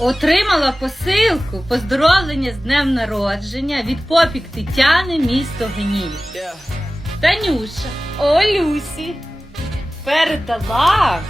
Отримала посилку поздоровлення з днем народження від попік Тетяни, місто Гнів. Yeah. Танюша, о Люсі, передала.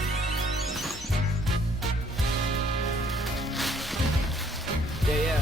Yeah, yeah.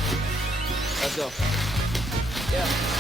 Yeah.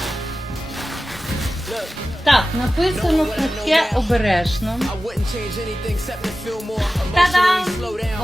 Так, написано прутке обережно. I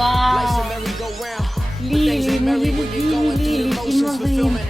merry-go-round. But Лілі, things ain't мої любимі going through the Лілі, motions. і малинка,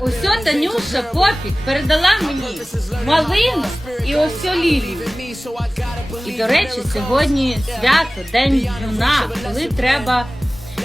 everything Танюша. Попік передала мені малину і ось Лілію. І, до речі, сьогодні свято, День юна, коли треба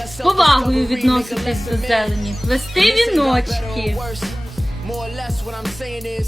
з повагою відноситись до зелені, плести віночки.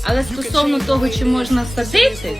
Але стосовно того, чи можна садити,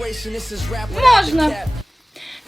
можна.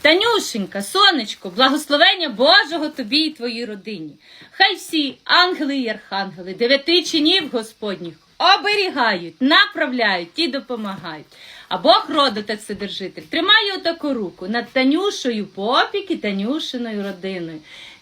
Танюшенька, сонечко, благословення Божого тобі і твоїй родині. Хай всі ангели і архангели, дев'яти чинів Господніх оберігають, направляють і допомагають. А Бог роду так Вседержитель тримає отаку руку над Танюшою попік і Танюшиною родиною.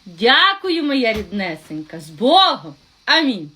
Дякую, моя ріднесенька, з Богом. Амінь.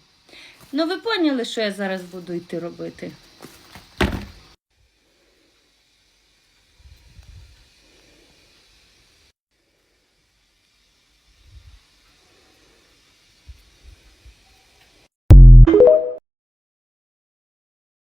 Ну, ви поняли, що я зараз буду йти робити?